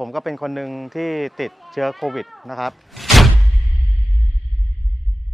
ผมก็เป็นคนหนึ่งที่ติดเชื้อโควิดนะครับ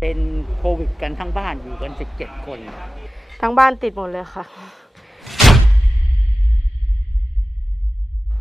เป็นโควิดกันทั้งบ้านอยู่กัน 17 คน ทั้งบ้านติดหมดเลยค่ะ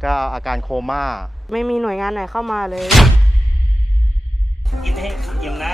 ก็อาการโคม่า ไม่มีหน่วยงานไหนเข้ามาเลย กินให้อิ่มนะ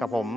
กับผม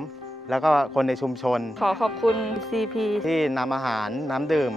แล้วก็คนในชุมชน ขอขอบคุณ CP ที่นำอาหารน้ำดื่ม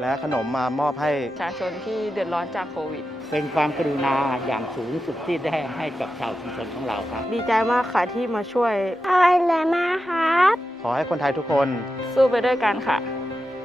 และขนมมามอบให้ประชาชนที่เดือดร้อนจากโควิด เป็นความกรุณาอย่างสูงสุดที่ได้ให้กับชาวชุมชนของเราครับ ดีใจมากค่ะที่มาช่วยอร่อยเลยมากครับ ขอให้คนไทยทุกคนสู้ไปด้วยกันค่ะ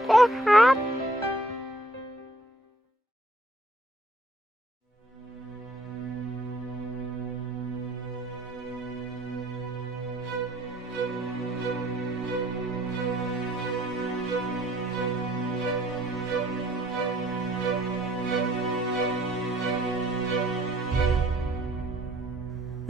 เด้ครับ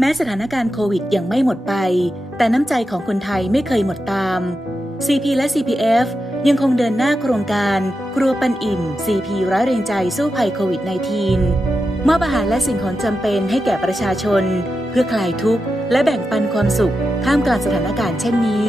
ม้สถานการณ์โควิดยังไม่หมดไป แต่น้ำใจของคนไทยไม่เคยหมดตาม CP และ CPF ยังคงเดินหน้าโครงการ ครัวปันอิ่ม CP ร้อยเรียงใจสู้ภัยโควิด -19 มอบอาหารและสิ่งของจำเป็นให้แก่ประชาชน เพื่อคลายทุกข์และแบ่งปันความสุขท่ามกลางสถานการณ์เช่นนี้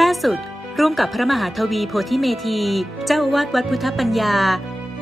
ล่าสุดร่วมกับพระมหาทวีโพธิเมธี เจ้าอาวาสวัดพุทธปัญญา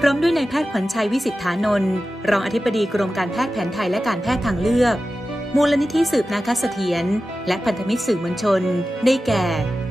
พร้อมด้วยนายแพทย์ขวัญชัยวิสิทธานนท์รองอธิบดีกรมการแพทย์แผนไทยและการแพทย์ทางเลือก มูลนิธิสืบนาคเสถียรและพันธมิตรสื่อมวลชน ได้แก่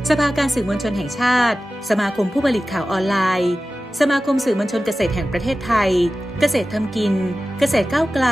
สภาการสื่อมวลชนแห่งชาติ สมาคมผู้ผลิตข่าวออนไลน์ สมาคมสื่อมวลชนเกษตรแห่งประเทศไทย เกษตรทำกิน เกษตรก้าวไกล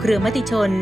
เครือมติชน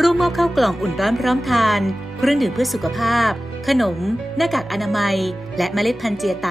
ร่วมมอบข้าวกล่องอุ่นร้อนพร้อมทาน เครื่องดื่มเพื่อสุขภาพ ขนม หน้ากากอนามัย และเมล็ดพันธุ์เจียไต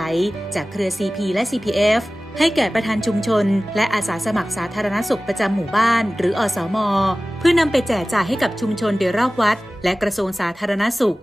จากเครือ CP และ CPF ให้แก่ประธานชุมชน และอาสาสมัครสาธารณสุขประจำหมู่บ้าน หรืออสม เพื่อนำไปแจกจ่ายให้กับชุมชนโดยรอบวัด และกระทรวงสาธารณสุข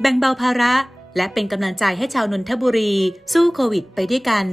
แบ่งเบาภาระ และเป็นกำลังใจให้ชาวนนทบุรี สู้โควิด ไปด้วยกัน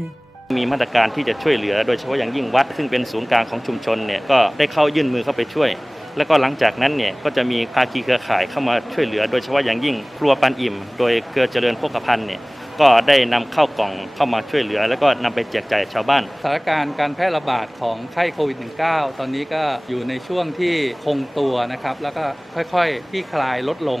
มีมาตรการที่จะช่วยเหลือโดยเฉพาะอย่างยิ่งวัด ซึ่งเป็นศูนย์กลางของชุมชนเนี่ยก็ได้เข้ายื่นมือเข้าไปช่วย แล้วก็หลังจากนั้นเนี่ยก็จะมีภาคีเครือข่ายเข้ามาช่วยเหลือ โดยเฉพาะอย่างยิ่งครัวปันอิ่ม โดยเครือเจริญโภคภัณฑ์เนี่ย ก็ได้นำเข้ากล่องเข้ามาช่วยเหลือ แล้วก็นำไปแจกจ่ายชาวบ้านสถานการณ์การแพร่ระบาดของไข้โควิด -19 ตอนนี้ก็อยู่ในช่วงที่คงตัวนะครับ แล้วก็ค่อยๆที่คลายลดลง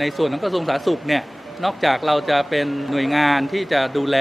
ในส่วนของกระทรวงสาธารณสุขเนี่ยนอกจากเราจะเป็นหน่วยงานที่จะดูแล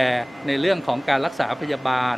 ในเรื่องของการรักษาพยาบาล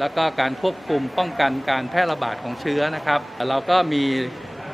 แล้วก็การควบคุมป้องกันการแพร่ระบาดของเชื้อนะครับ เราก็มี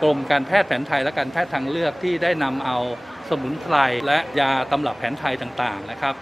กรมการแพทย์แผนไทยและการแพทย์ทางเลือกที่ได้นำเอาสมุนไพรและยาตำรับแผนไทยต่างๆนะครับ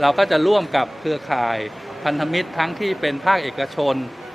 เราก็จะร่วมกับเครือข่ายพันธมิตรทั้งที่เป็นภาคเอกชน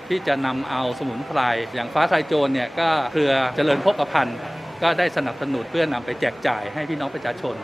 ที่จะนำเอาสมุนไพรอย่างฟ้าทลายโจรเนี่ยก็เครือเจริญพกพันธ์ก็ได้สนับสนุนเพื่อนำไปแจกจ่ายให้พี่น้องประชาชน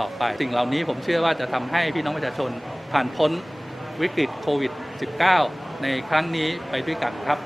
ต่อไป สิ่งเหล่านี้ผมเชื่อว่าจะทำให้พี่น้องประชาชนผ่านพ้นวิกฤตโควิด -19 ในครั้งนี้ไปด้วยกันครับ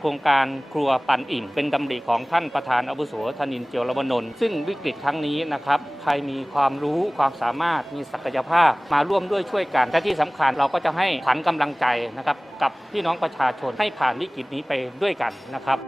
โครงการครัวปันอิ่ม เป็นดำริของท่านประธานอาวุโสธนินเจียวรวนนท์ซึ่งวิกฤตครั้งนี้นะครับใครมีความรู้ความสามารถมีศักยภาพมาร่วมด้วยช่วยกันและที่สำคัญเราก็จะให้ขวัญกำลังใจนะครับกับพี่น้องประชาชนให้ผ่านวิกฤตนี้ไปด้วยกันนะครับ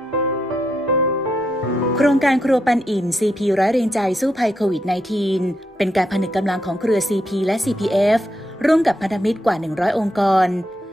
โครงการครัวปันอิ่ม CP ร้อยเรียงใจสู้ภัยโควิด -19 เป็นการผนึกกำลังของเครือ CP และ CPF ร่วมกับพันธมิตรกว่า 100 องค์กร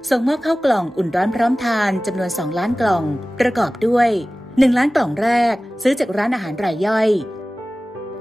ส่งมอบเข้ากล่องอุ่นร้อนพร้อมทานจำนวน 2 ล้านกล่อง ประกอบด้วย 1 ล้านกล่องแรก ซื้อจากร้านอาหารรายย่อย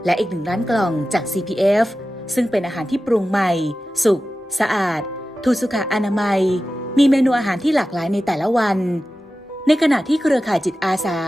และอีก 1 ล้านกล่องจาก CPF ซึ่งเป็นอาหารที่ปรุงใหม่ สุกสะอาด ถูกสุขอนามัย มีเมนูอาหารที่หลากหลายในแต่ละวัน ในขณะที่เครือข่ายจิตอาสา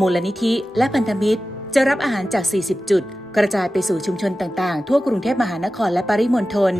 มูลนิธิและพันธมิตร จะรับอาหารจาก 40 จุด กระจายไปสู่ชุมชนต่างๆ ทั่วกรุงเทพมหานครและปริมณฑล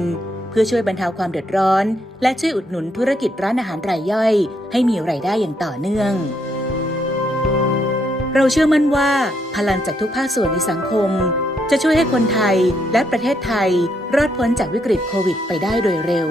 เพื่อช่วยบรรเทาความเดือดร้อน และช่วยอุดหนุนธุรกิจร้านอาหารรายย่อย ให้มีรายได้อย่างต่อเนื่อง เราเชื่อมั่นว่า พลังจากทุกภาคส่วนในสังคม จะช่วยให้คนไทยและประเทศไทย รอดพ้นจากวิกฤตโควิดไปได้โดยเร็ว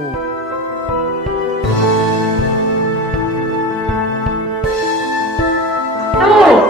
สู้